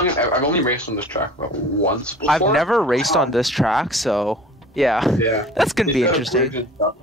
only, I've only raced on this track about once before. I've never raced on this track, so yeah, Yeah. that's gonna be It's a interesting. bridge and stuff.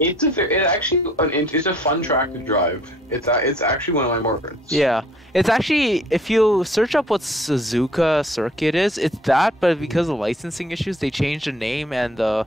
It's a, it actually, an, it's a fun track to drive. It's a, it's actually one of my favorites. Yeah, it's actually if you search up what Suzuka Circuit is, it's that, but because of licensing issues, they changed the name and the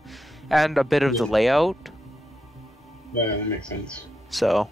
and a bit of the layout. Yeah, that makes sense. So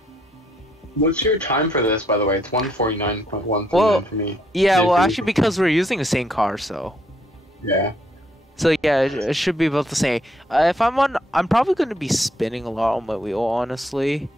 What's your time for this, by the way? It's one forty nine point one Well- for me. yeah, well, actually, because we're using the same car, so Yeah. so yeah, it, it should be about the same. Uh, if I'm on, I'm probably gonna be spinning a lot on my wheel, honestly.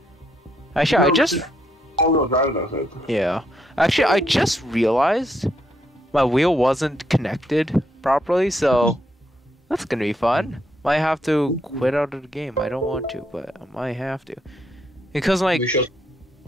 Actually, I just it's All wheel drive though. So. Yeah. Actually, I just realized my wheel wasn't connected properly, so that's gonna be fun. Might have to quit out of the game. I don't want to, but I might have to. Because like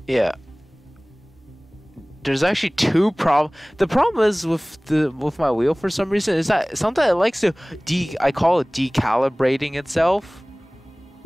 yeah. There's actually two prob the problem is with the with my wheel for some reason is that sometimes it likes to de I call it decalibrating itself.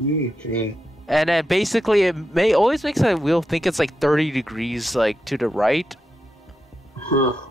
Mm, mm. And then basically it may always makes the wheel think it's like 30 degrees like to the right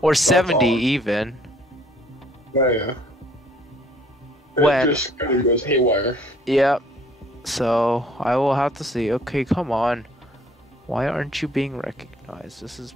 or 70 odd. even. Yeah, yeah. It When- just kind of goes haywire. Yep. So I will have to see. Okay, come on. Why aren't you being recognized? This is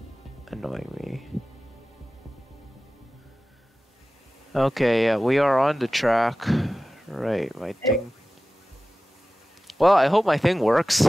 annoying me. Okay, yeah, we are on the track. Right, my thing. Well, I hope my thing works.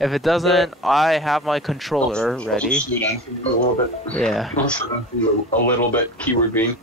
If it doesn't, I have my controller Also- ready. also slow down for you a little bit. Yeah. I'll slow down for you a little bit. Keyword being. Do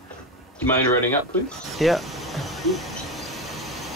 you mind writing up, please? Yeah.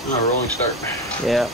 Oh, rolling start. Yeah.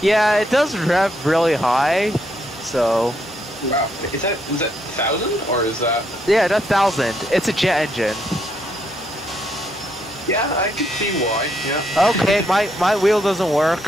Yeah, it does rev really high. So Wow. Is that is that thousand or is that? yeah, that's thousand. It's a jet engine. Yeah, I can see why. Yeah. Okay, my my wheel doesn't work,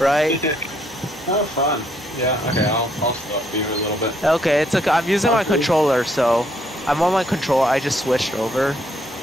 right? oh, fun. Yeah. Okay, I'll I'll stop you a little bit. Okay, it's like I'm using my Okay. controller, so I'm on my controller. I just switched over.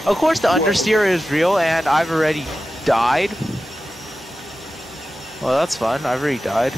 Of course, the understeer is real, and I've already died. Well, that's fun. I've already died.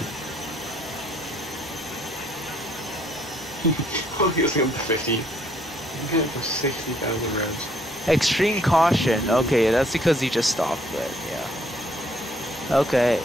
I'll use him to fifty. I'm going for sixty thousand revs. Extreme caution. Okay, that's because he just stopped it. Yeah. Okay.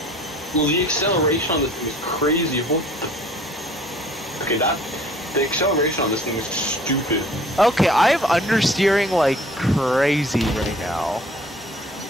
Well, the acceleration on this thing is crazy. What the? Okay, that the acceleration on this thing is stupid. Okay, I have understeering like crazy right now.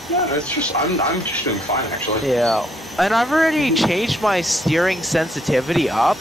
Yeah, it's just I'm I'm just doing fine actually. Yeah. And I've already changed my steering sensitivity up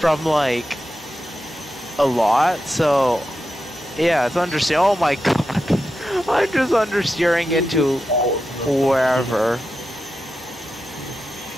from like a lot, so yeah, it's understeer. Oh my god. I'm just understeering into wherever.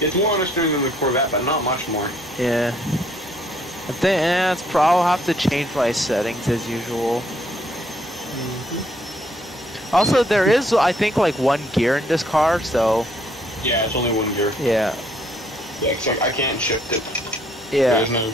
It's more understanding than the Corvette, but not much more. Yeah. I think eh, it's probably I'll have to change my settings as usual. Also, there is I think like one gear in this car, so Yeah, it's only one gear. yeah, Yeah, I can't shift it. yeah. There's no.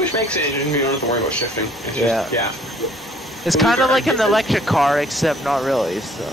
Which makes it, you don't have to worry about shifting. It's just, Yeah. yeah. It's kind of like an electric car, except not really. So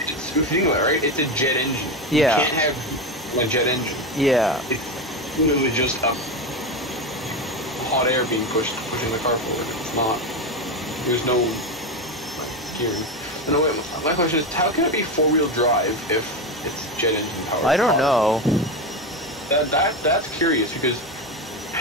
It's, the thing about it, right? It's a jet engine. Yeah. You can't have a jet engine. yeah, It's literally just a hot air being pushed, pushing the car forward. It's not. There's no like, steering. No, wait, my question is, how can it be four-wheel drive if it's jet engine powered? I don't know. That, that that's curious because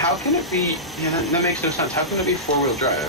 how can it be? Yeah, that, that makes no sense. How can it be four-wheel drive?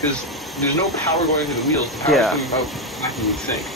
Because there's no power going to the wheels. The power Yeah. coming out back you would think.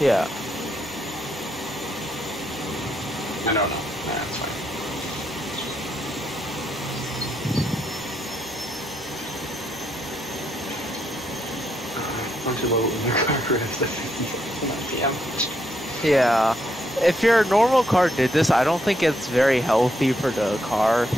Yeah, I don't know. That's fine. I'm too low in the car for this at 50 PM. yeah. If your normal car did this, I don't think it's very healthy for the car.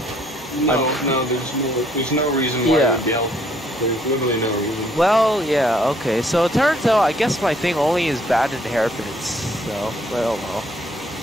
No, I'm- no, there's no, there's no reason why Yeah. be healthy. There's literally no reason. Well, yeah, okay. So it turns out, I guess my thing only is bad in hairpins. So, well, well.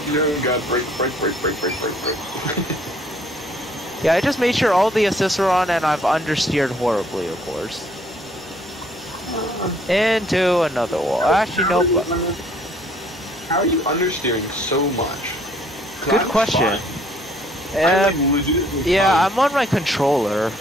No, God, brake, brake, brake, brake, brake, brake, brake. Yeah, I just made sure all the assists are on, and I've understeered horribly, of course. Uh-huh. Into another wall. Actually, no. but- How are you understeering so much? Good I'm question. fine. Like, yeah. I'm on my controller.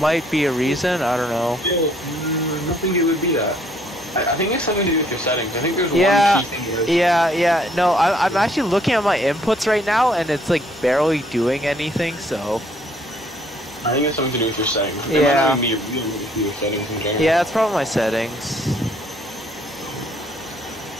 might be a reason. I don't know. Still, mm, nothing it would be that. I, I think it's something to do with your settings. I think there's Yeah, one key thing. that is- Yeah, yeah. No, I, I'm actually looking at my inputs right now, and it's like barely doing anything. So I think it's something to do with your settings. Yeah. Might even be your, it might be your settings in general. yeah, it's probably my settings.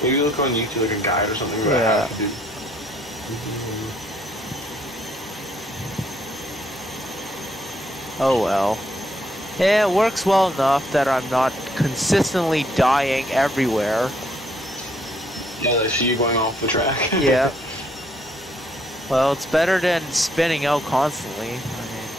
Maybe look on YouTube like a guide or something. Yeah. how to do. Oh well. Yeah, it works well enough that I'm not consistently dying everywhere. Yeah, I see you going off the track. Yeah. Well, it's better than spinning out constantly. I mean,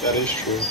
that is true.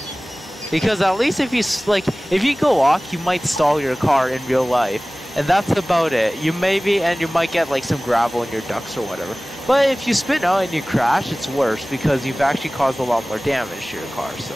because at least if you like, if you go off, you might stall your car in real life, and that's about it. You maybe and you might get like some gravel in your ducts or whatever. But if you spin out and you crash, it's worse because you've actually caused a lot more damage to your car. So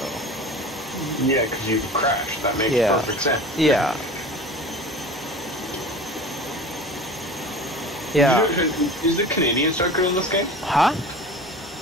Yeah, because you crashed. That makes Yeah. perfect sense. yeah, yeah. Is there, a Canadian circuit in this game? Huh?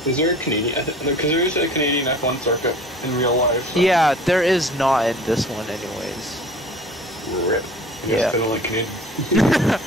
Is there a Canadian? Uh, because there is a Canadian F1 circuit in real life. so- Yeah, there is not in this one, anyways. Rip. Yeah. they don't like Canadian.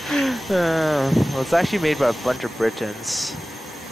Uh, well, it's actually made by a bunch of Britons,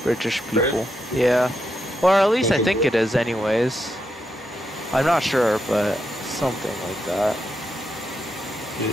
British Really? people. Yeah, or at least I think it is, anyways. I'm not sure, but something like that. Yeah.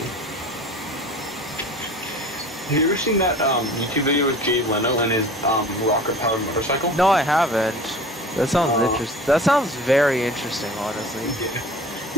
Have you ever seen that um, YouTube video with Jay Leno and his um, rocket-powered motorcycle? No, I haven't. That sounds Oh. interesting. That sounds very interesting, honestly.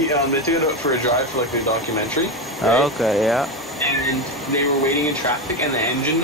Yeah. um, they took it out for a drive for like the documentary. Oh, okay, yeah, And they were waiting in traffic, and the engine,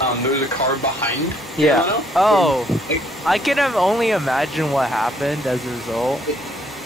um, there was a car behind. Yeah. Leno. Oh, Like, I can only imagine what happened as a result.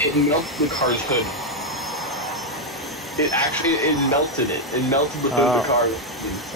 it melted the car's hood. It actually it melted it. It melted the hood of Oh. the car.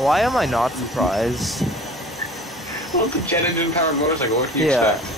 Why am I not surprised? Well, it's a jet engine powered motorcycle. What do you Yeah. expect?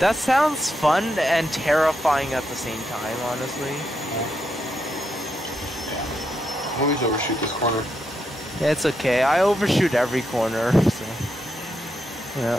That sounds fun and terrifying at the same time, honestly. I always overshoot this corner. Yeah, It's okay. I overshoot every corner. So. Yeah.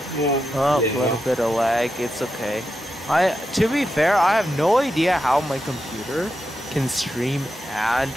Oh, a little bit of lag. It's okay. I, to be fair, I have no idea how my computer can stream and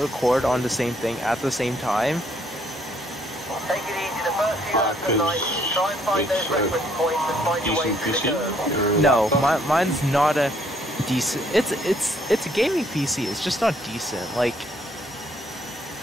record on the same thing at the same time. Take it easy. The first few ah, laps of night, try and find those reference points and find your way Decent through the curve. No, my, mine's not a decent. It's it's it's a gaming PC. It's just not decent. Like,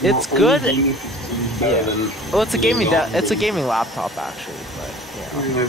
it's good. gaming PC is better Yeah. than- Well, it's a gaming. Da- it's a gaming. gaming laptop actually, but yeah.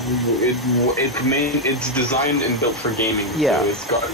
It, it's main, it's designed and built for gaming. Yeah. So it's got.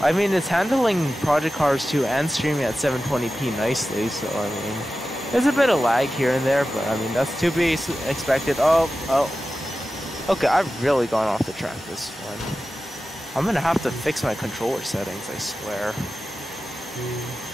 I mean, it's handling Project Cars 2 and streaming at 720p nicely, so I mean, there's a bit of lag here and there, but I mean, that's to be expected. Oh, oh. Okay, I've really gone off the track this one. I'm gonna have to fix my controller settings, I swear.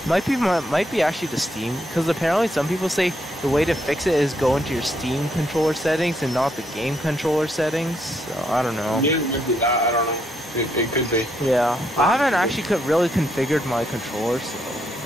Might be my, might be actually the Steam, because apparently some people say the way to fix it is go into your Steam controller settings and not the game controller settings. So I don't know. Yeah, maybe that, I don't know. It, it could be. Yeah, I haven't actually co- really configured my controller, so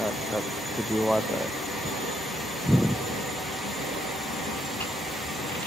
that, that could be why, but...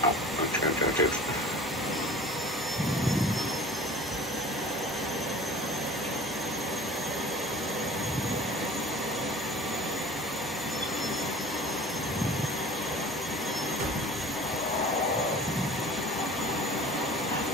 Oh, okay, okay, okay.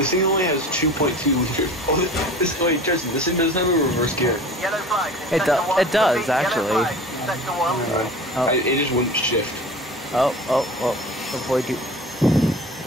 This thing only has 2.2 liters. Oh, this, this, wait, Justin, this thing doesn't have a reverse gear. Yellow flag. It Sector do- one, it does, repeat, yellow actually. flag. Sector one. Oh. I, it just wouldn't shift. Oh, oh, oh, avoid you.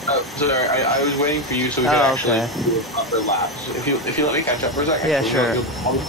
Oh, sorry, I, I was waiting for you so we could Oh, actually okay. do a proper lap. So if you if you let me catch up for a second, Yeah, sure. you'll- I'll,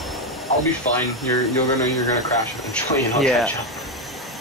I'll be fine. You're you're gonna you're gonna crash eventually, and I'll Yeah. catch up.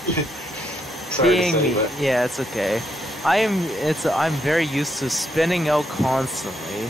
sorry Being to say, me, but yeah, it's okay. I am, it's, I'm very used to spinning out constantly.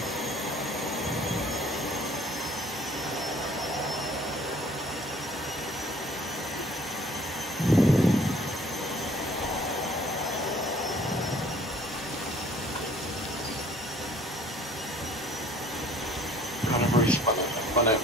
whenever we spun spun it,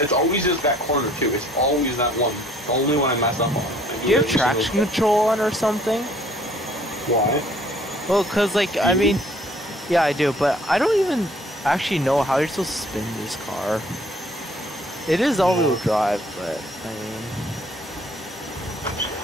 it's always just that corner too. It's always that one. The only one I mess up on. I Do you have traction control on or something? Why? Well, cause like, I mean, Yeah, I do, but I don't even actually know how you're supposed to spin this car. It is all-wheel drive, but I mean,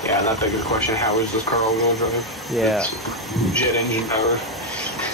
Yeah, that's a good question. How is this car all-wheel drive? Yeah. It's jet engine power.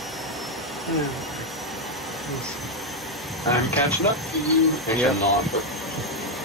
I'm catching up to you. Yep. Not,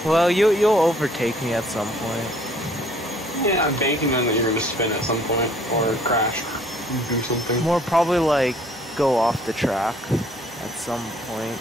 well, you you'll overtake me at some point. Yeah, I'm banking on that you're going to spin at some point or crash or do something. More probably like go off the track at some point.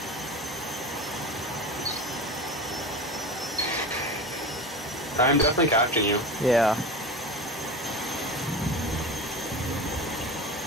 I'm definitely catching you. Yeah.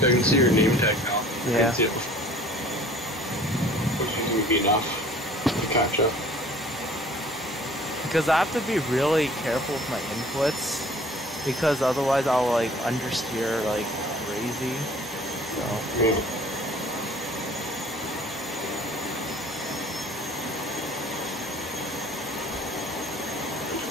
I can see your name tag now. I Yeah. can see it. Which would be enough to catch up. Because I have to be really careful with my inputs because otherwise I'll like understeer like crazy. So Yeah.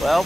well,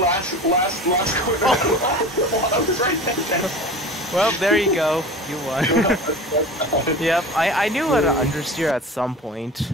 last, last, last quarter. Oh. There. well there you go. You won. yep, I I knew how to understeer at some point.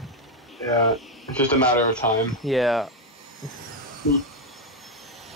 Yeah, it's just a matter of time. Yeah.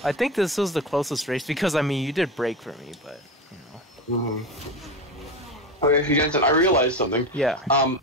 I think this was the closest race because I mean you did brake for me, but you know. Mm-hmm. Okay, Jensen, I realized something. Yeah. Um,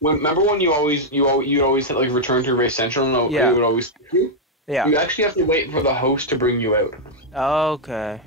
when, remember when you always you al- you always hit like return to race central? and Yeah. it would always. Yeah. You actually have to wait for the host to bring you out. Okay.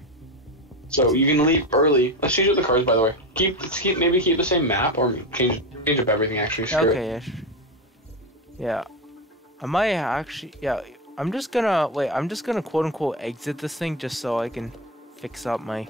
So you can leave early. Let's change up the cars, by the way. Keep, keep maybe keep the same map or change change up everything. Actually, screw it. Okay. Yeah. sure. Yeah. I might actually. Yeah. I'm just gonna wait. I'm just gonna quote unquote exit this thing just so I can fix up my.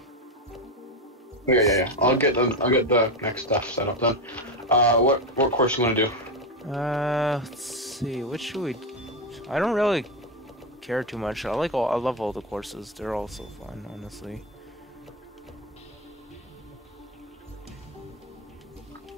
Okay, yeah, yeah. I'll get the I'll get the next stuff set up then. Uh, what what course you want to do? Uh, let's see. Which should we? I don't really care too much. I like all. I love all the courses. They're all so fun, honestly.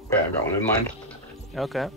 Okay, I got one in mind. Okay.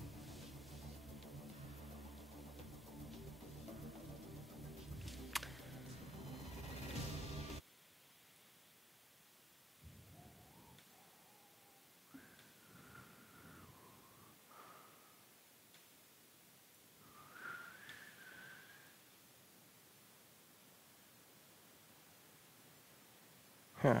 Huh.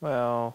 Well.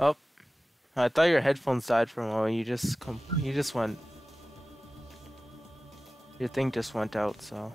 Oh, I thought your headphones died for a moment. You just you just went. Your thing just went out, so.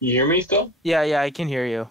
You hear me still? Yeah, yeah, I can hear you.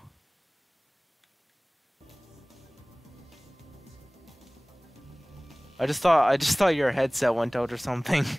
I just thought I just thought your headset went out or something.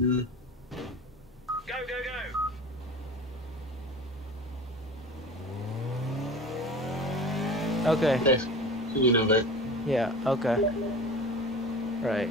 Mm. Go, go, go. Okay. Okay, you know that. Yeah, okay. Right.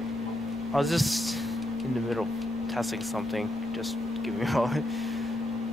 I was just in the middle of testing something. Just give me a moment.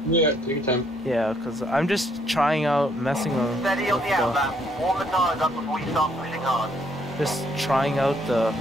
Yeah, take your time. Yeah, because I'm just trying out messing with, Steady on the the, outlap. Warm the tyres up before you start pushing hard. just trying out the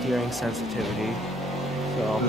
steering sensitivity. So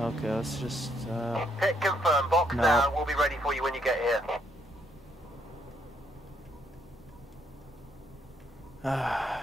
okay, let's just uh Hit confirm. Box No. now. We'll be ready for you when you get here. Ah.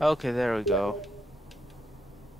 Okay, there we go.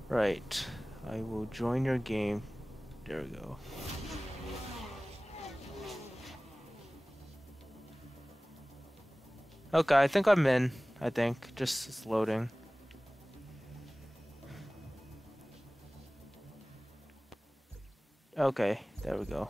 Right. I will join your game. There we go. Okay, I think I'm in. I think. Just it's loading. Okay, there we go.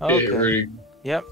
Okay. really- Yep.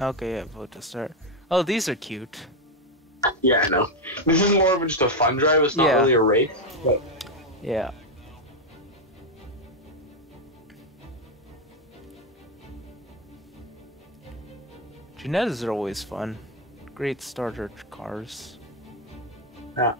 Okay, yeah, vote to start. Oh, these are cute. yeah, I know. This is more of just a fun drive. It's not Yeah. really a race. But Yeah. Ginettas are always fun. Great starter cars. yeah.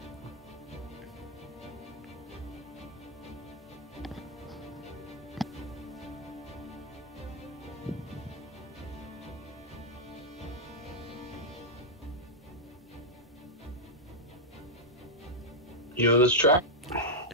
You know this track?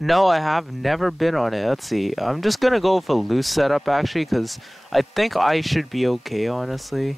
No, I have never been on it. Let's see. I'm just gonna go with a loose setup actually, because I think I should be okay, honestly.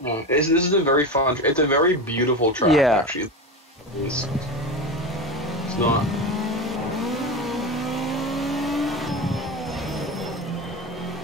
This, this is a very fun. It's a very beautiful track. Yeah. Actually, it's, it's not.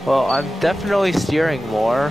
Well, I'm definitely steering more.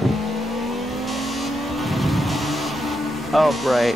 Oh, right.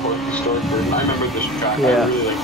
This is the whole historic version. I remember this track. Yeah. I really like.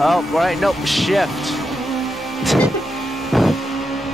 Oh, right. Nope. Shift.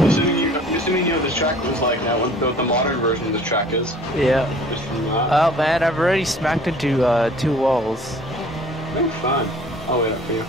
Assuming you, assuming you know what this track was like now, what the, what the modern version of this track is. Yeah. Just from that. Oh man, I've already smacked into uh, two walls. Oh, fun. I'll wait up for you.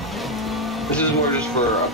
This is more just for a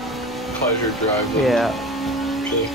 pleasure drive. Yeah. Actually,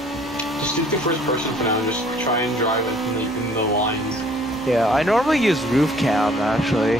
just do the first person for now and just try and drive it in the, in the lines. Yeah. I normally use roof cam actually.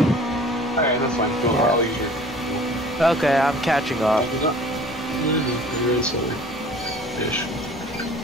Alright, that's fine. Go, Yeah. I'll use your. Okay, I'm catching up. Is that? Very slowly. Ish.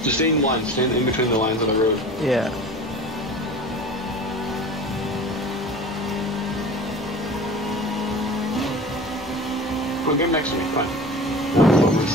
Just stay in lines. Stay in between the lines of the road. Yeah. Well, get next to me. Fine. Now, focus.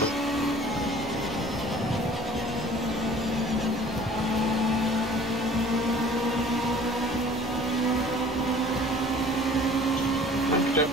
That's true.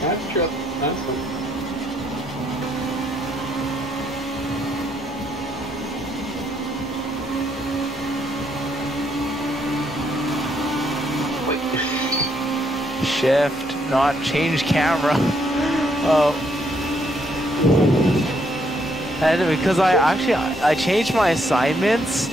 That's true. That's fine. Wait. Change camera. oh. And because I actually I I changed my assignments,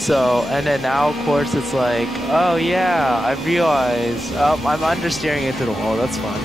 so and then now of course it's like, oh yeah, I realize oh, I'm understeering into the wall. That's fun.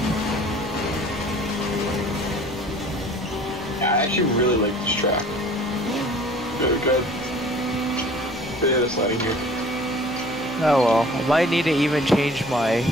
Yeah, I actually really like this track. Very good. Bit of sliding here. Oh well, I might need to even change my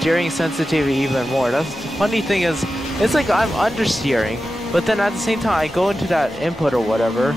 steering sensitivity even more. That's the funny thing is, it's like I'm understeering, but then at the same time I go into that input or whatever.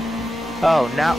Oh, now,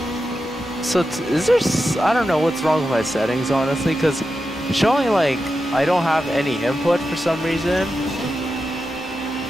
so it's, is there? I don't know what's wrong with my settings honestly, because showing like I don't have any input for some reason.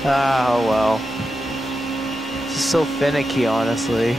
Ah, oh well. This is so finicky, honestly.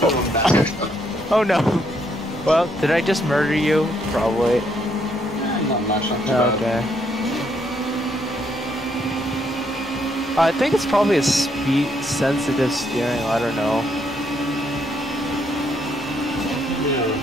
Oh. No. Well, did I just murder you? Probably. Eh, Not much, not. Okay. I think it's probably a speed sensitive steering. I don't know. Yeah.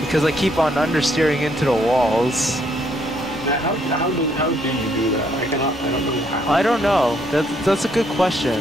Because I keep on understeering into the walls. How, how, how do you do that? I cannot, I don't know how. I don't know. That's that's a good question.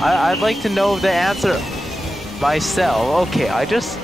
I, I'd like to know the answer myself. Okay, I just.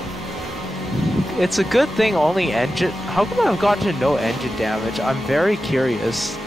It's a good thing only engine. How come I've gotten no engine damage? I'm very curious.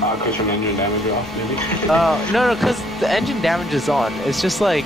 Uh, because from engine damage off, maybe. Uh, no, no, because the engine damage is on. It's just like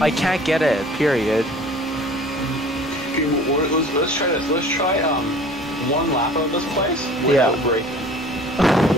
I can't get it. Period. okay, let's, let's try this. Let's try um one lap of this place Yeah. braking.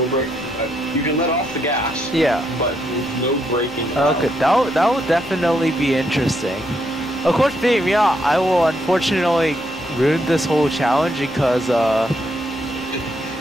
No brake. Uh, you can let off the gas, Yeah. but no braking. Okay, that would, that would definitely be interesting. Of course, being me, I will unfortunately ruin this whole challenge because uh,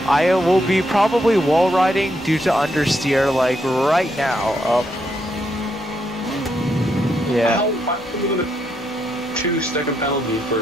I will be probably wall riding due to understeer like right now. Oh. Yeah. How, are you gonna two second penalty for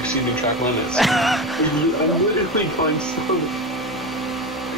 exceeding track limits. I'm literally going so.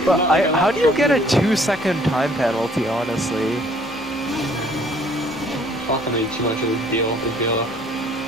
But I, how do you get a two second time penalty, honestly? Fucking ain't too much of a deal. Big deal.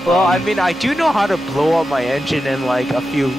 Well, I mean, I do know how to blow up my engine in like a few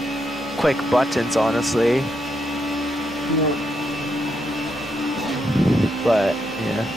quick buttons, honestly. But, yeah.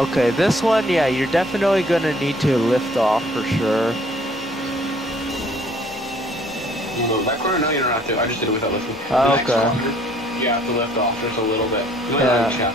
Okay, this one, yeah, you're definitely gonna need to lift off for sure. Corner, no, you don't have to. I just did it without lifting. Oh, okay. You have to lift off just a little bit. Yeah.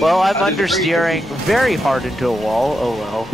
Well, I'm I did very understeering very hard into a wall. Oh well.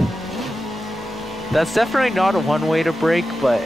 That's definitely not a one way to break, but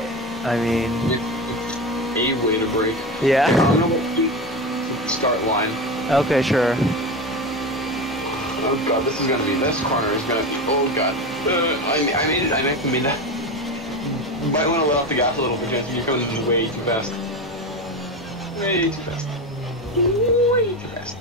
I mean, A way to break. yeah. Start line. Okay, sure. Oh god, this is gonna be. This corner is gonna be. Oh god. Uh, I, I made it. I made, made that. Might want to let off the gas a little Jensen. You're coming just way too fast. Way too fast. Way too fast.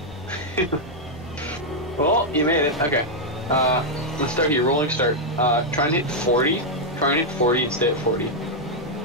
well, you made it. Okay. Uh, let's start here. Rolling start. Uh, try and hit 40. Try and hit 40 and stay at 40.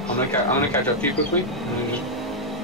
I'm gonna, I'm gonna catch up to you quickly.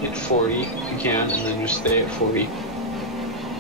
Hit 40 if you can, and then just stay at 40.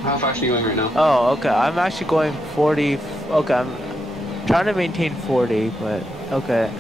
How fast are you going right now? Oh, okay. I'm actually going 40. Okay, I'm trying to maintain 40, but okay.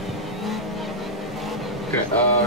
Okay, uh,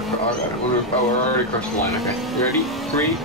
we're, oh, we're already across the line, okay. You ready? Three,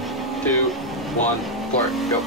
two, one, four, go.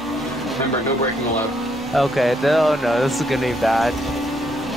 Remember, no braking allowed. Okay, no, no, this is gonna be bad.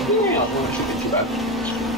Yeah, it shouldn't be too bad.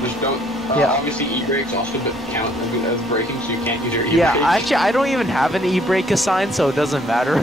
Just don't, uh, Yeah. obviously e-brakes also count as, as braking, so you can't use your e-brake. Yeah, actually, I don't even have an e-brake assigned, so it doesn't matter.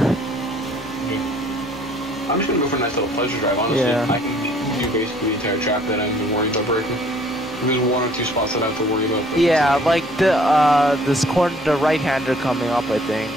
I'm just gonna go for a nice little pleasure drive, honestly. Yeah. I can do basically the entire track that I'm worried about braking. There's one or two spots that I have to worry about. Yeah, like the uh, this corner, the right-hander coming up, I think.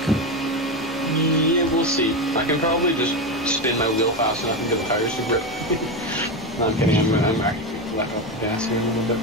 Yeah, we'll see. I can probably just spin my wheel fast enough and get the tires to grip. no, I'm kidding. I'm, I'm actually let off the gas here a little bit.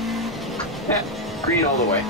Yeah, green all the way.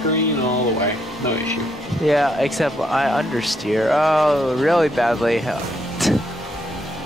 Green all the way. No issue. Yeah, except I understeer. Oh, really badly.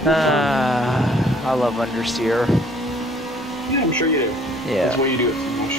Ah, I love understeer. Yeah, I'm sure you do. Yeah. That's why you do it so much.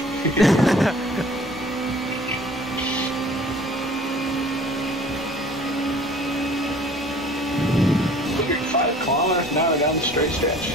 Five kilometers an hour down the straight stretch.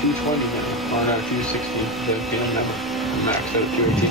220 now. Or no, 260. The game number. Max out at 218.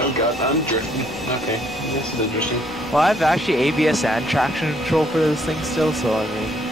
Oh god, I'm drifting. Okay, this is interesting. Well, I have actually ABS and traction control for this thing still, so I mean,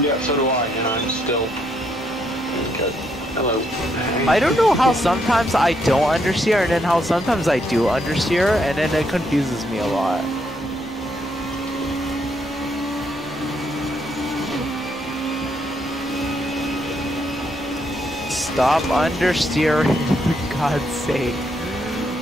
Yeah, so do I, and I'm still. Good. Hello. I don't know how sometimes I don't understeer, and then how sometimes I do understeer, and then it confuses me a lot. Stop understeering, for God's sake.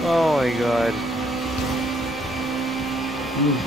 Oh my god.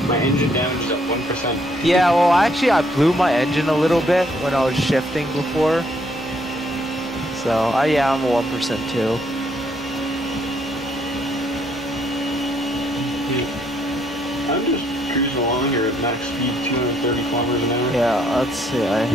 My engine damage is at 1%. Yeah, well, actually, I blew my engine a little bit when I was shifting before. So, uh, yeah, I'm a 1% too. I'm just cruising along here at max speed, 230 kilometers an hour. Yeah, let's see. I...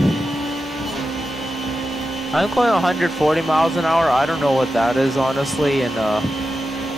I'm going 140 miles an hour. I don't know what that is, honestly, and, uh,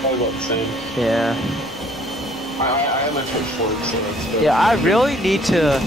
Probably about the same. yeah. I, I, I have my pitchfork, so it's. Yeah, I really need to...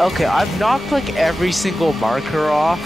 Okay, I've knocked, like, every single marker off.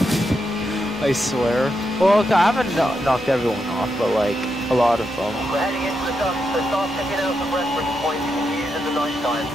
I swear. Well, okay, I haven't kno- knocked everyone off, but, like, a lot of them. We're heading into the dust, so start picking out some reference points you can use in the night time.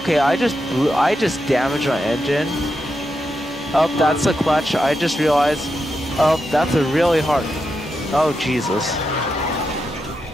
Okay, I just blew, I just damaged my engine. Oh, that's a clutch. I just realized. Oh, that's a really hard. Oh, Jesus.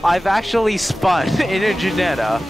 I've actually spun in a Ginetta.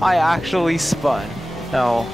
I actually spun. No.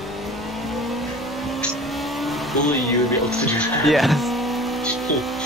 Only you would be able to do that. Yes.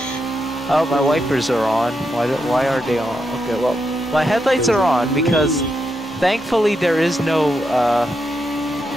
Oh, my wipers are on. Why, do, why are they on? Okay, well, my headlights are on because thankfully there is no, uh,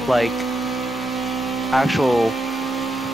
like, actual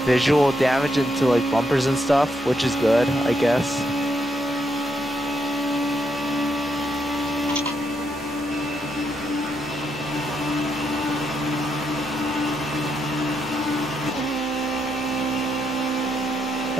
visual damage into, like, bumpers and stuff, which is good, I guess.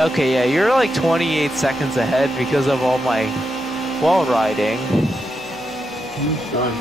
Okay, yeah, you're like 28 seconds ahead because of all my wall riding. Done.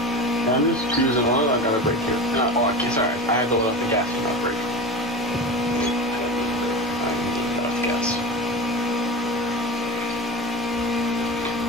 I'm just cruising along. I got a break here. Oh, okay, sorry. I had to let the gas come out break.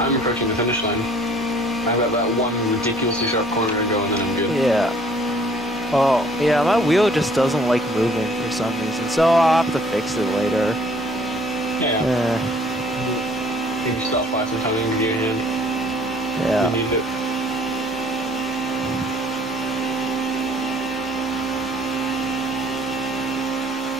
I'm. I'm approaching the finish line. I've got that one ridiculously sharp corner to go, and then I'm good. Yeah. Oh, yeah, my wheel just doesn't like moving for some reason, so I'll have to fix it later. Yeah. Uh, Maybe stop by sometime and a hand. yeah.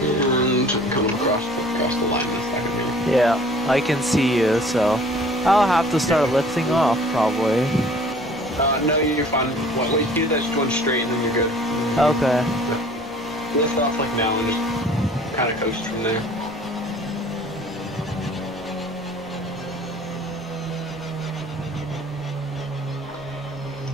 And coming across across the line this second here. Yeah, I can see you, so I'll have to start lifting off probably. Uh, no, you're fine. What, we do that's going straight and then you're good. Okay. Lift off like now and just kind of coast from there.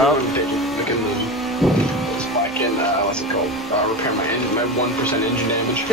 Oh. I'm going the look in the. So I can, uh, what's it called? Uh, repair my engine, my 1% engine damage.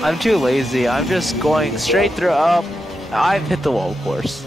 I'm too lazy. I'm just going straight through up. I've hit the wall, of course.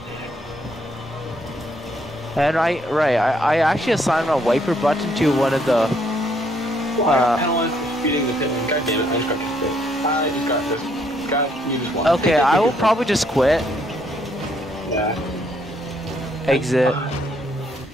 And I, right, I, I actually assigned my wiper button to one of the, Why Uh, penalize for speeding the pit? God damn it, I just got this. I just got this. God, you just won. okay, I will probably just quit, Yeah. Exit.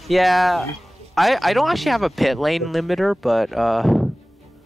Yeah, I, I don't actually have a pit lane limiter, but, uh,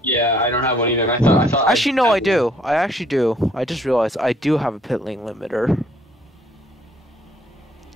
Yeah, I don't have one either. I thought, I thought. actually no, I do. I actually do. I just realized I do have a pit lane limiter.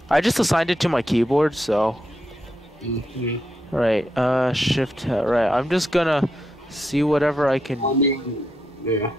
I just assigned it to my keyboard, so. Mhm. Right, uh, shift, uh, right, I'm just gonna see whatever I can, I yeah.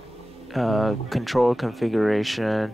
uh, control configuration.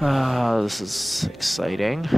Ah, this is exciting.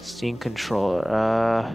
Steam controller, uh...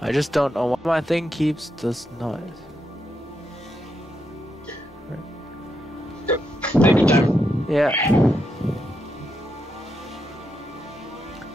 I just don't know why my thing keeps this noise. Take your time. Yeah.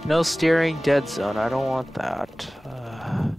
No steering dead zone. I don't want that. Uh,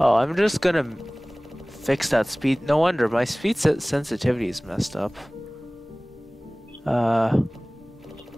oh, I'm just gonna fix that speed. No wonder my speed se- sensitivity is messed up. Uh,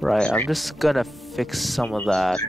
right. I'm just gonna fix some of that.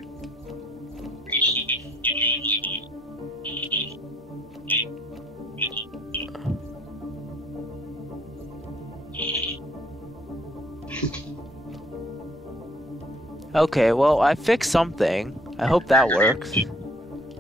Okay, well, I fixed something. I hope that works.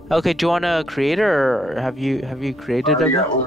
Okay, do you want to create or have you have you created got one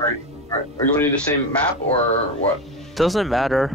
are you going to do the same map or what? Doesn't matter.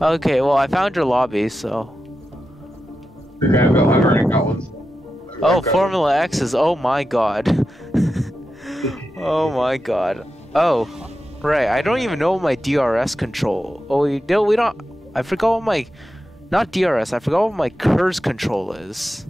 Okay, well, I found your lobby, so. Okay, I've, already got one. Oh, got- Formula X is. Oh my god. oh my god. Oh, right. I don't even know my DRS control. Oh, we no, we don't. I forgot what my, not DRS. I forgot what my KERS control is.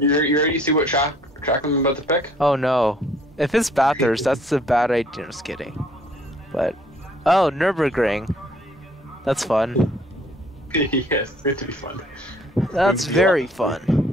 You, you ready to see what track, track I'm about to pick? Oh no. If it's Bathurst, that's a bad idea. Just kidding. But oh, Nurburgring. That's fun. yes, it's going to be fun. That's very fun.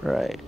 Right.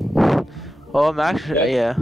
Well, I'm actually yeah.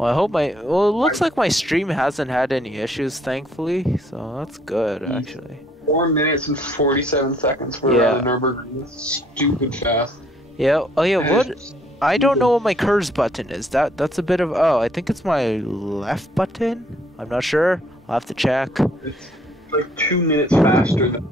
Well, I hope my well, it looks like my stream hasn't had any issues, thankfully. So that's good, Mm. actually. Four minutes and 47 seconds for Yeah. the Nürburgring. Stupid fast. Yeah. Oh yeah. What? I don't know what my KERS button is. That that's a bit of oh, I think it's my left button. I'm not sure. I'll have to check. It's, like two minutes faster than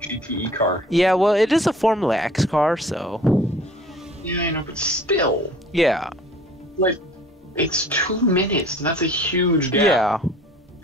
GTE car. Yeah, well, it is a Formula X car, so Yeah, I know, but still, yeah, like, it's two minutes. And that's a huge gap. yeah.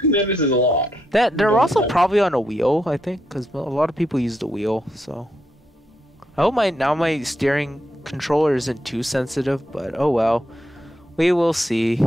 Two minutes is a lot. That they're also probably on a wheel, I think, because a lot of people use the wheel. So I hope my now my steering controller isn't too sensitive, but oh well, we will see.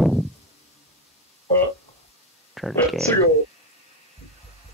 Uh, Turn the game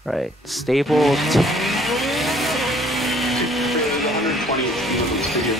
right. Stable.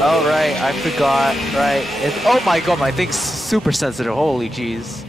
Oh right, I forgot. Right. It's, oh my god, my thing's super sensitive. Holy jeez.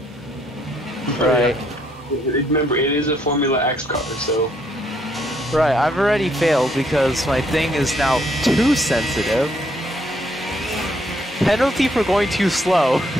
Oh, right. Remember, it is a Formula X car, so Right, I've already failed because my thing is now too sensitive. Penalty for going too slow.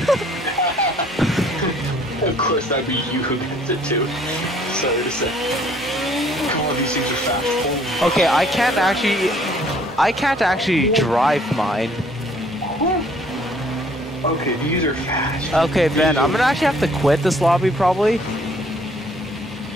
of course that'd be you who gets it too. Sorry to say. Come on, these things are fast. Okay, I can't actually I can't actually drive mine. Okay, these are fast. Okay, Ben, I'm gonna actually have to quit this lobby probably.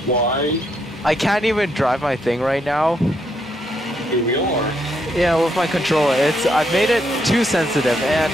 Why? I can't even drive my thing right now. Here we are. Yeah, with my controller. It's I've made it too sensitive and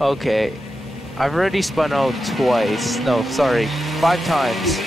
Okay. I've already spun out twice. No, sorry. Five times.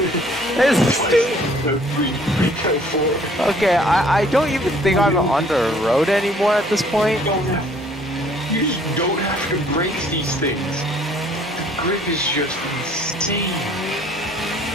It's stupid. Go three, three, go four. Okay, I, I don't even think I'm on the road anymore at this point. You have, you just don't have to brace these things. The grip is just insane.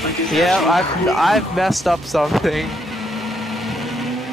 Like, Yeah, I've crazy. I've messed up something.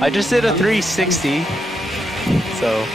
I just did a 360. So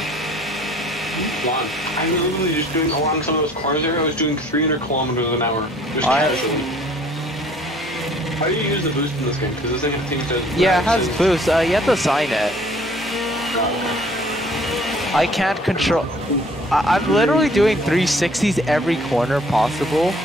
Long. I was literally just doing along some of those corners there. I was doing 300 kilometers an hour, just I- casually. How do you use the boost in this game? Because this thing does. yeah, it has boost. Uh, you have to sign it. Oh, I can't control. I, I'm literally doing 360s every corner possible. okay.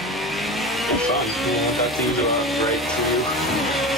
That's fun. Yeah, that seems about right for you.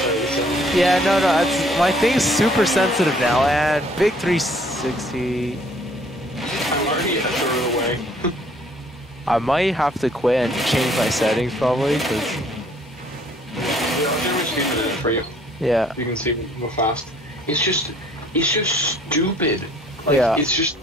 Sorry, so. Yeah, no, no, it's, my thing's super sensitive now, and big 360. I'm already a away. I might have to quit and change my settings probably, cause for you. yeah, You can see how fast. It's just, it's just stupid. Like, Yeah. It's just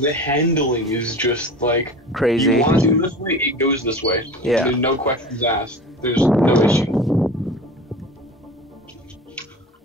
the handling is just like crazy. You want to do this way, it goes this way. Yeah. There's no questions asked. There's no issue.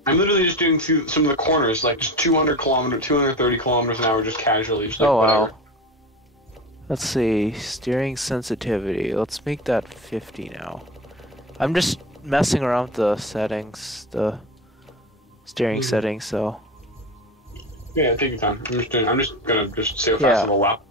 I'm literally just doing through some of the corners, like just 200 kilometer, 230 kilometers an hour, just casually. Just like Oh, wow. whatever. Let's see, steering sensitivity. Let's make that 50 now. I'm just messing around with the settings, the steering Mhm. settings. So Yeah, take your time. I'm just doing. I'm just gonna just see how Yeah. fast it'll lap.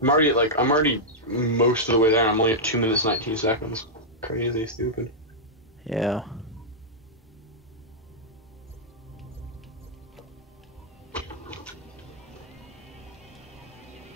I'm already at, like I'm already most of the way there. I'm only at two minutes 19 seconds. Crazy, stupid. yeah.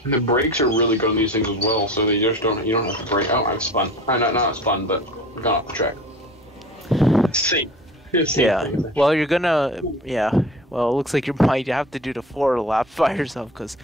And the brakes are really good on these things as well, so they just don't. You don't have to brake. Oh, I've spun. Uh, not not spun, but I've off the track. Same. Same Yeah. thing. Well, you're gonna. Yeah. Well, it looks like you might have to do the four lap by yourself because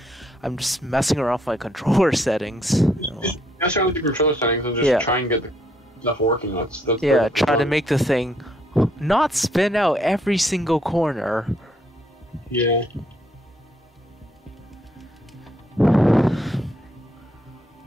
I'm just messing around with my controller settings. you know. Just mess around with your controller settings and just Yeah. try and get the stuff working. That's that's. Yeah. pretty Try to make the thing not spin out every single corner. Yeah.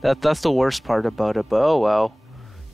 That that's the worst part about it. But oh well.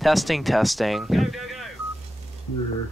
Testing, testing. Mhm.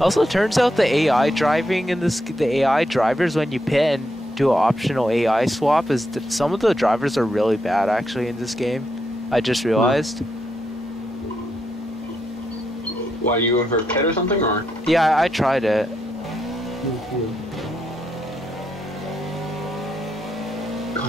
Also, turns out the AI driving in this, the AI drivers when you pit and do an optional AI swap is th- some of the drivers are really bad actually in this game. I just realized. Why you ever pit or something or? Yeah, I, I tried it.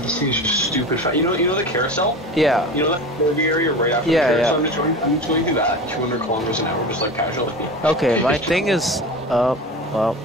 God, this thing is just stupid fast. You know, you know the carousel. Yeah, You know that curvy area right after Yeah, the carousel. yeah. I'm just going. I'm just going through that 200 kilometers an hour, just like casually. Okay, my thing is up. Well,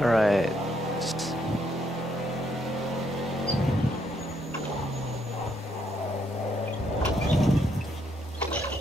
all right.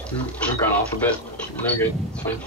Mm, I've gone off a bit. No good. It's fine.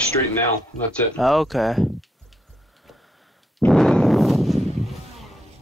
Straight now. That's it. Okay.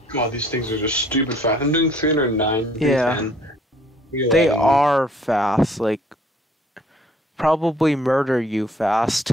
God, these things are just stupid fast. I'm doing 309. Yeah. 310, They 311. are fast, like probably murder you fast.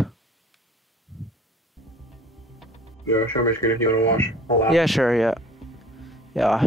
Yeah, show my screen if you want to watch. Hold on. Yeah, sure, yeah. Yeah.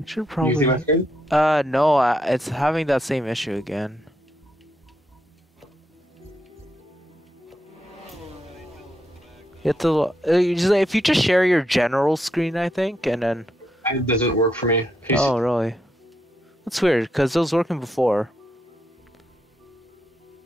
It should Can you see my probably? Uh no, uh, it's having that same issue again. You have to, uh, you just, if you just share your general screen, I think, and then. It doesn't work for me. Oh, really? That's weird, because it was working before.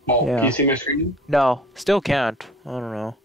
oh, yeah. Can you see my screen? No, still can't. I don't know.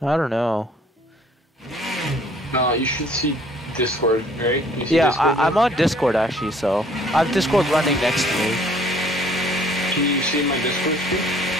I don't know. No, you should see Discord, right? You see Yeah, Discord I, I'm on Discord actually, so I have Discord running next to me. Can you see my Discord screen?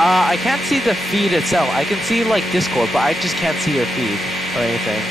Uh, I can't see the feed itself. I can see like Discord, but I just can't see your feed or anything.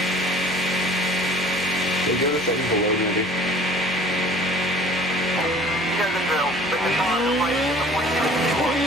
Yeah, go to the settings below, maybe. You know the drill. Bring the car to place in the point you want.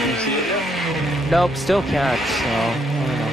Can you see it yet? Nope, still can't. So I don't know.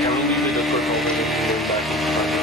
Yeah, we'll leave the Discord open and we'll go back and find it.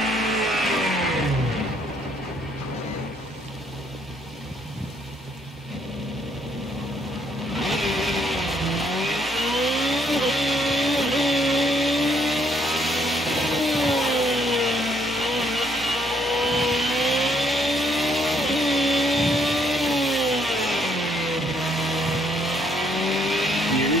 Can you hear me?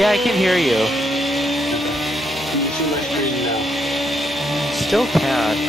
Yeah, I can hear you. Can you see my screen now? Still can't.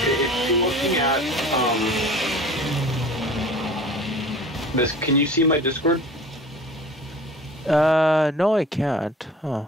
If you're looking at um this, can you see my Discord? Uh, no, I can't. Huh.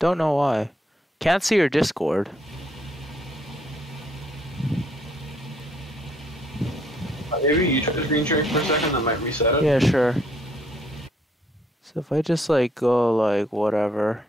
Don't know why. Can't see your Discord. Maybe you try the screen sharing for a second. That might reset it. Yeah, sure. So if I just like go like whatever.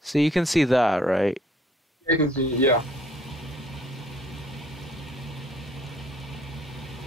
So you can see that, right? I can see. Yeah.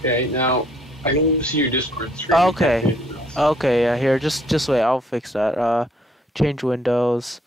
Okay. Now I can see your Discord screen. Okay. You can't see anything else. Okay, yeah, here, just just wait, I'll fix that. Uh, change windows.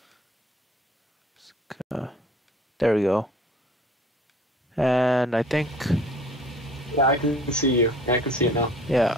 There we go. And I think, Yeah, I can see you. Yeah, I can see it now. yeah.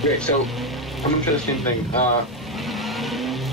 Okay, so I'm gonna try the same thing. Uh,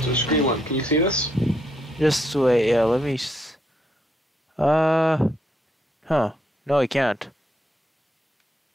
so screen one. Can you see this? Just wait, yeah, let me. s- Uh, huh. No, I can't.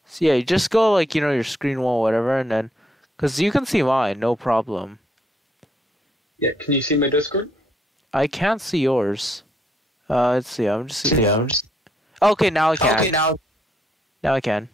So yeah, you just go like, you know, your screen one, whatever, and then. Because you can see mine, no problem. Yeah. Can you see my Discord? I can't see yours. Uh, let's see, I'm just. Yeah, I'm just okay, now I can. Okay, now. Now I can.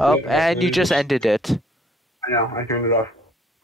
Oh, and you just ended it. I know. I turned it off.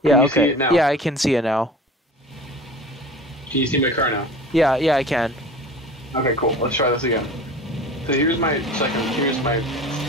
Yeah, okay. Yeah, I can see it now. Can you see my car now? Yeah, yeah, I can. Okay, cool. Let's try this again. So here's my second. Here's my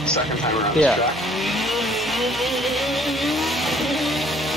second time around Yeah. this track.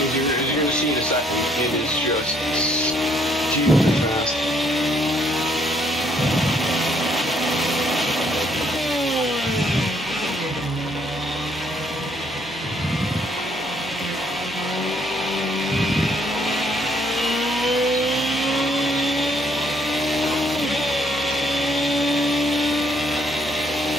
As you're, you're gonna see in a second, it is just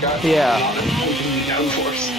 had to brake at? Yeah. The downforce.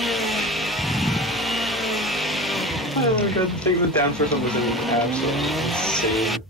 Oh my god, the thing with downforce was absolutely insane.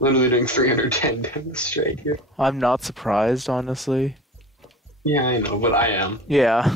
Literally doing 310 down the straight here. I'm not surprised, honestly. Yeah, I know, but I am. Yeah.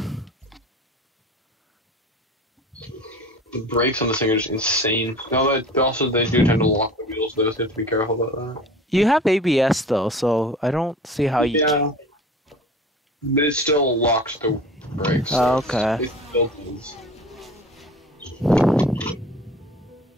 The brakes on this thing are just insane. No, they, also they do tend to lock the wheels though, so you have to be careful about that. You have ABS though, so I don't see how you. yeah. But it still locks the brakes. Oh, so okay. It still does.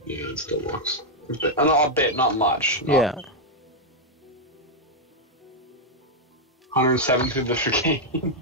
Yeah, it still locks. A bit, not a bit, not much. Not Yeah. 107 through the chicane.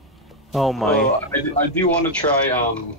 Oh my. Oh, I, do- I do want to try um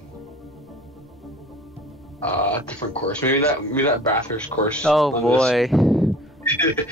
uh, a different course. Maybe that maybe that Bathurst course. Oh boy.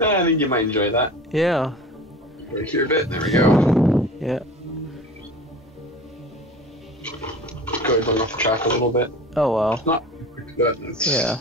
I think you might enjoy that. Yeah. Right here a bit. There we go. Yeah. Go going off the track a little bit. Oh well. But it's Yeah.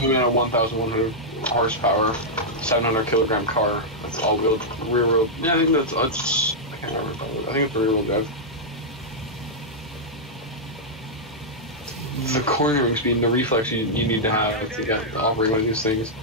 moving a 1,100 horsepower, 700 kilogram car. That's all wheel rear wheel. Yeah, I think that's that's. I can't remember. I think it's rear wheel drive. The cornering speed and the reflex you, you need to have to get to operate one of these things.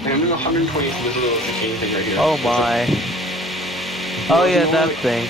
And I'm doing 120 for this little chicane thing right here. Oh It's my. Like- Oh yeah, normally- that thing.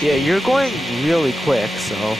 Yeah, you're going really quick, so.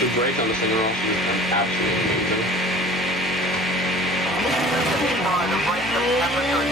The brakes on this thing are also absolutely amazing. Time to break the temperature.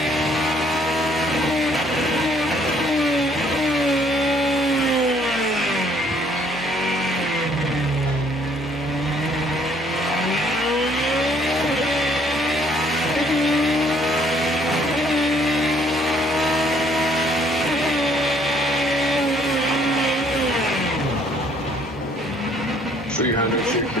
Three hundred sixty.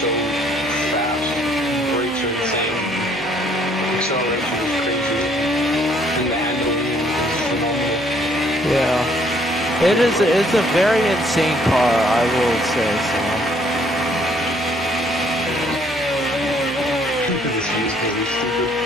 So fast, brakes are insane acceleration is crazy, and the handle wheel is phenomenal. Yeah. It is. It's a very insane car, I will say. So.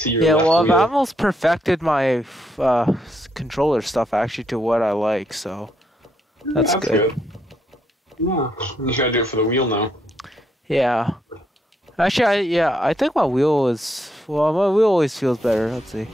see your Yeah. Well, I've almost perfected my uh, controller stuff actually to what I like. So. That's good. Yeah, you just gotta do it for the wheel now. Yeah. Actually, I, yeah, I think my wheel is. Well, my wheel always feels better. Let's see.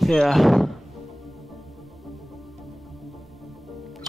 Yeah.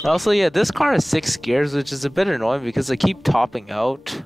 Also, yeah, this car has six gears, which is a bit annoying because they keep topping out.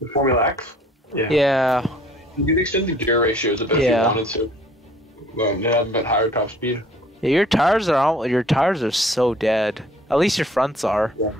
The Formula X. Yeah. Yeah. Um, you could extend the gear ratios a bit Yeah. if you wanted to. Well, yeah, a bit higher top speed. Yeah, your tires are all, your tires are so dead. At least your fronts are. Yeah.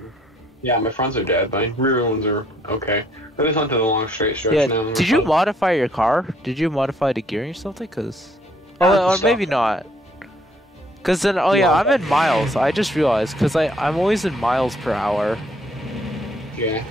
Yeah, my fronts are dead. My rear ones are okay. But it's onto the long straight stretch Yeah. now. Did you modify your car? Did you modify the gearing or something? Cause. Oh, or just maybe not. Cause then, oh yeah, Yeah. I'm in miles. I just realized, cause I I'm always in miles per hour. Yeah.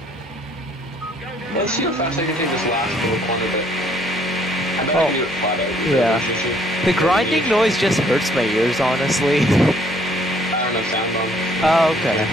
Let's see how fast I can take this last little corner bit. I I Oh. do it flat out. Yeah. It's just a- The grinding noise just hurts my ears, honestly. I don't know sound on. oh, okay.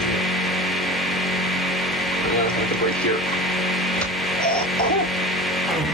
I'm gonna have to brake here.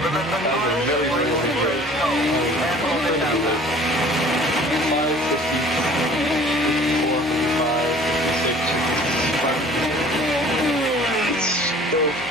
That was a very, very long brake. Oh,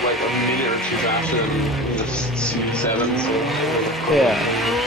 like a minute or two faster than the C7. So. Yeah.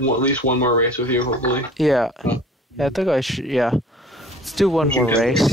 at least one more race with you, hopefully. Yeah. Yeah, I think I should. Yeah. Let's do one more race.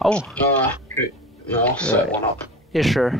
Oh, Uh, okay. I'll set Right. one up. yeah, sure.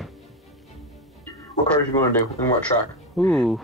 What cars you going to do and what track? Ooh.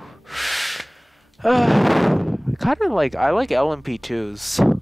Uh, kind of like I like LMP2s.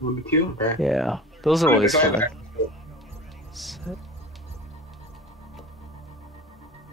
LMP2? Okay. Yeah, those are always I have fun. extra-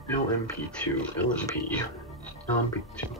LMP2, LMP, LMP2.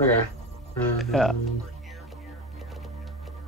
Okay. Yeah.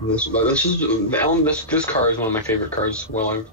This, this is. This this car is one of my favorite cars. Well, I'm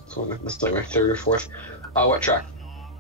this is like my third or fourth. Uh, what track?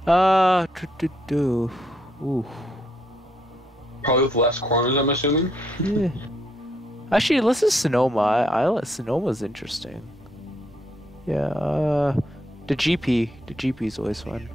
Uh, do, do. Ooh. Probably with less corners, I'm assuming. Yeah. Actually, let's do Sonoma. I, I Sonoma's interesting. Yeah. Uh, the GP. The GP is always fun.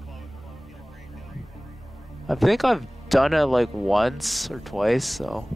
I think I've done it like once or twice, so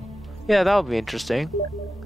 yeah, that would be interesting.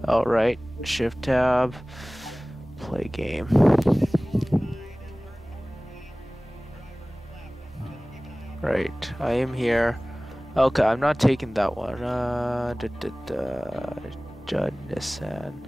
All right, shift tab, play game. Right, I am here. Okay, I'm not taking that one. Uh, da, da, da, Judd Nissan.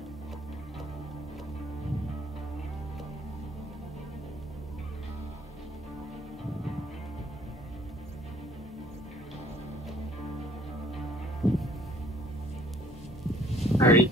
Alright.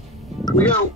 We go.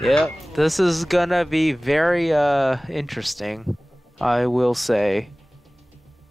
Yep, this is gonna be very uh interesting. I will say.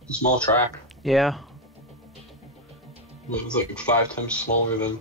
Small track. Yeah. It's like five times smaller than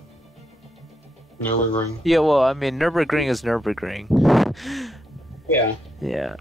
Nürburgring. Yeah, well, I mean, Nürburgring is Nürburgring. Yeah. Yeah.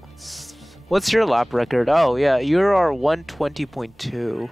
What's- What's your lap record? Oh, yeah, you are 120.2.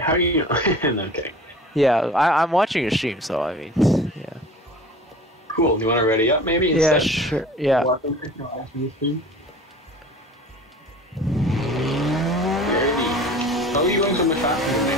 how do you know? no, I'm kidding. Yeah, I, I'm watching your stream, so I mean, yeah. Cool. Do you want to ready up maybe? Yeah, instead? sure. Yeah. Welcome oh, to the watching stream. How are you going so much faster than me?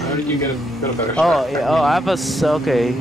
How did you get a, get a better Oh, yeah. Oh, I have a... Okay.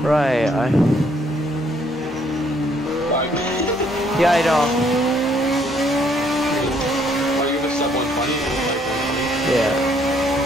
Right. I. Yeah, I know. Are you have a sub 120? Like 120? Yeah.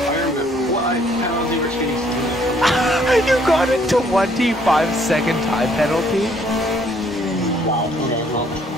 I remember. What? I penalty for speeding. you got a 25 second time penalty? Wow. Okay.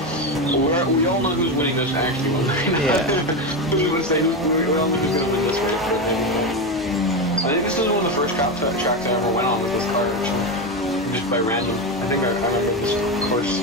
Well, we're, we all know who's winning this actually one. Yeah. we would say we we all know who's gonna win this race. I think this is one of the first tracks tracks I ever went on with this car. Actually. Just by random. I think I, I remember this course.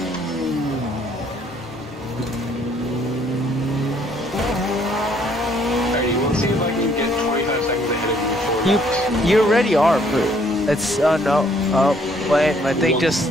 Alrighty, let's see if I can get 25 seconds ahead of you. before You you already are, but it's oh no. Oh wait, my thing just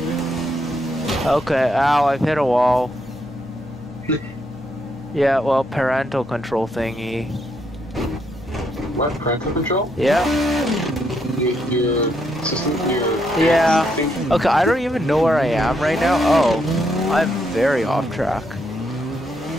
Okay, ow, I've hit a wall. Yeah, well parental control thingy. What? Parental control? Yeah. Your, your system? Your... Yeah. Okay, I don't even know where I am right now. Oh, I'm very off track.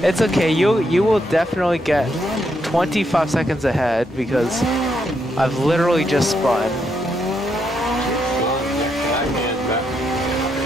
It's okay. You you will definitely get 25 seconds ahead because I've literally just spun.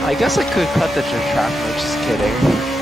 I guess I could cut the. I'm just kidding.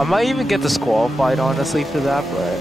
I might even get disqualified honestly for that, but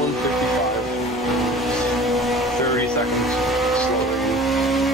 One fifty-five. Thirty seconds slower than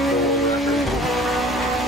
the world record.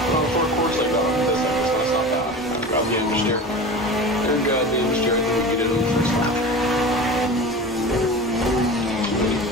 Well, for a course like that, this that's that's not bad. Grab the engineer. And uh, the engineer, I think we beat it on the first lap.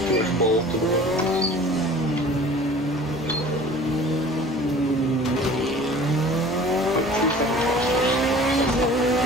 First ball to the Like two seconds faster.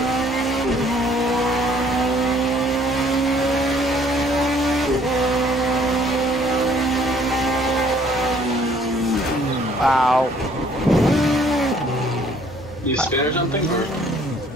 ow. You spin or something? Or?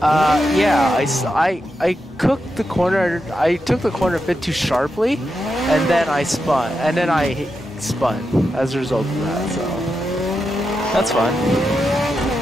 Uh, yeah, I, I, cooked the corner, I took the corner a bit too sharply, and then I spun, and then I spun as a result of that, so. That's fun. Yeah,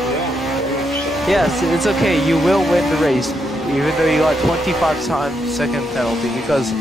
very much so. Yes, it's okay, you will win the race. even though you got 25 time second penalty because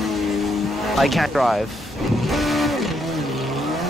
I can't drive.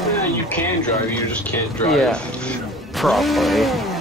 Yeah, you can drive, you just can't drive. Yeah. Properly.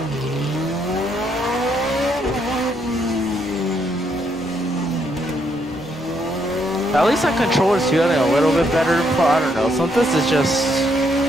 At least on controller's feeling a little bit better. but I don't know. Sometimes it's just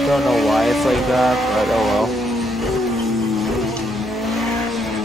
don't know why it's like that, but oh well.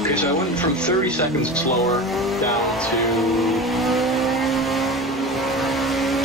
Okay, so I went from 30 seconds slower down to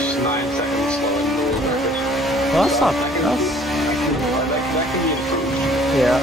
just 9 seconds slower in the world record. Well, that's not That can, that's that, that, that can be improved. yeah.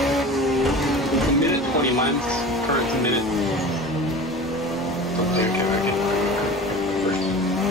A minute 20, mine's current minute. Okay, okay, okay. First,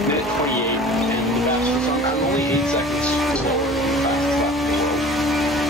minute 28, and the fastest, I'm, I'm only 8 seconds slower than the fastest lap in the world.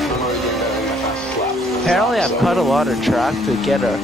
I'm already getting better than my fastest lap. Apparently, I've cut a lot of track to get a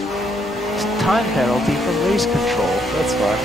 time penalty from race control. That's fun.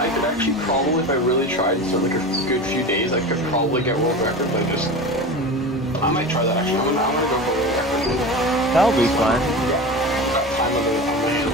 I could actually probably, if I really tried spent like a good few days, I could probably get world record by just. I might try that actually. I'm gonna, I'm gonna go for world record. That'll be fun. Yeah. That time on the on my hand.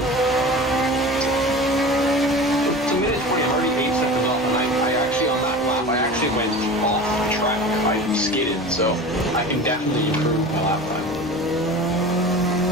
It's a minute 20. I'm already eight seconds off, and I, I actually on that lap, I actually went off the track. I skidded, so I can definitely improve my lap time.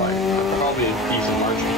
Like probably a decent margin.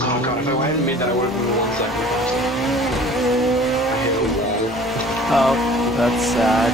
Oh god, if I hadn't made that, I would have been one second faster. I hit a wall. Oh, that's sad.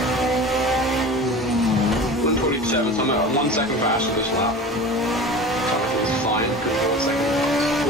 127, so I'm at one second faster this lap. So I think it's fine, because one second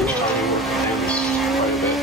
each time you work down is quite a bit.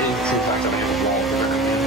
And the fact that I hit a wall at the very end.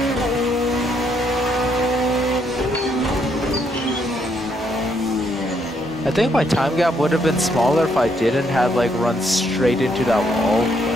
I think my time gap would have been smaller if I didn't have like run straight into that wall.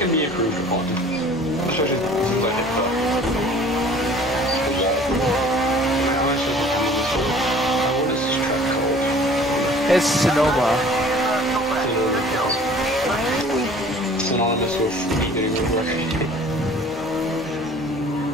Can be improved upon. Especially since I hit the. the wall. Now that's just a kind of a- what is this track called? it's Sonoma. Synonymous with me getting world record.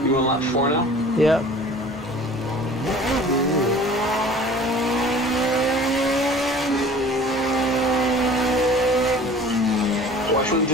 You on lap four now? Yep.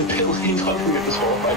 Watch pit lane up and get disqualified.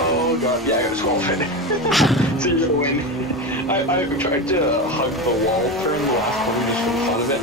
Oh god, yeah, I got disqualified. so you're gonna win. I, I tried to hug the wall during the last corner just for the fun of it,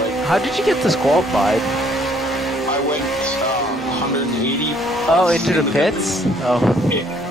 like, How did you get disqualified? I went um, 180. Oh, into the pits? Oh. Yeah.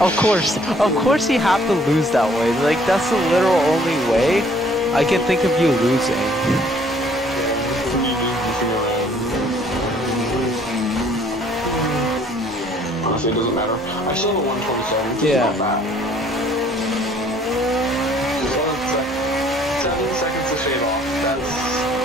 Of course. Of course you have to lose that way. Like, that's the literal only way I can think of you losing. I a 127. so Yeah. It's not bad. Just one sec- Seven seconds to shave off. That's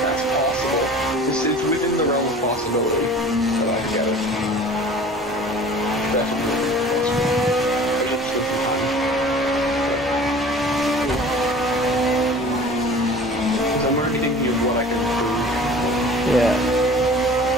that's possible. It's, it's within the realm of possibility that I can get it. Definitely. The I'm already thinking of what I can improve. Yeah.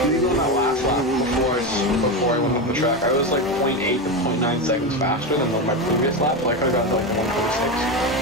Even on that last lap before I, before I went off the track, I was like 0.8 to 0.9 seconds faster than my previous lap. Like I got to like 126.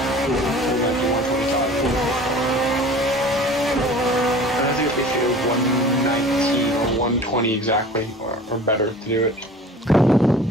I do 125. I think if it was 119 or 120 exactly, or, or better to do it.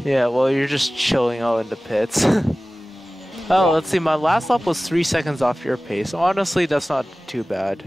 Yeah, well, you're just chilling out in the pits. oh, let's see. My last lap was three seconds off your pace. Honestly, that's not too bad.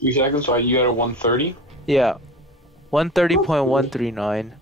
Three seconds, so you got a 130. Yeah. 130.139.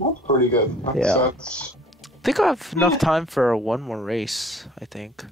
That's pretty good. That's, Yeah. That's, I think I have enough time for one more race, I think.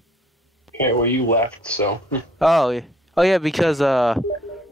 okay, well, you left, so. Oh, yeah. oh yeah, because uh,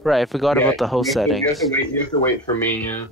Right, I forgot Yeah, about the host you have You have to wait. You have to wait for me. Yeah.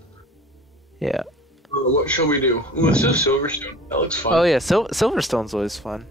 Yeah. Uh, what shall we do? Ooh, Let's do Silverstone. That looks fun. Oh yeah, Sil- Silverstone's always fun.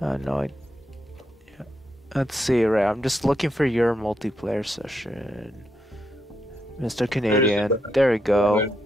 Uh, no, I. Yeah. Let's see, right? I'm just looking for your multiplayer session, Mr. Canadian. There we go.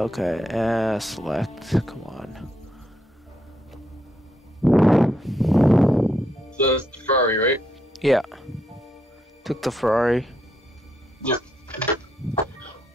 Okay. Uh, select. Come on. The Ferrari, right? Yeah. Took the Ferrari. Yeah.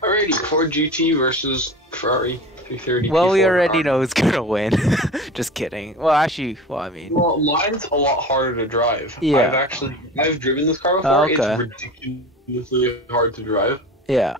Alrighty, Ford GT versus Ferrari 330. Well, we already know who's gonna win. just kidding. Well, actually, well, I mean, Well, mine's a lot harder to drive. Yeah. I've actually I've driven this car before. Oh, okay. It's ridiculously hard to drive. yeah.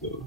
So.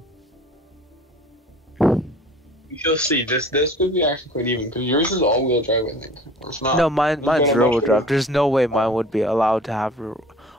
We shall see. This this could be actually quite even because yours is all wheel drive, I think. Or it's not. No, mine It's mine's gonna rear wheel drive. There's no way mine would be allowed to have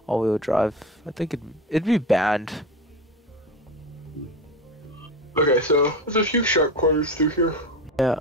all wheel drive. I think it it'd be banned. Okay, so there's a few sharp corners through here. Yeah.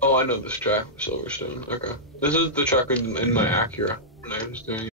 Oh, I know this track, Silverstone. Okay, this is the track in, in my Acura when I was doing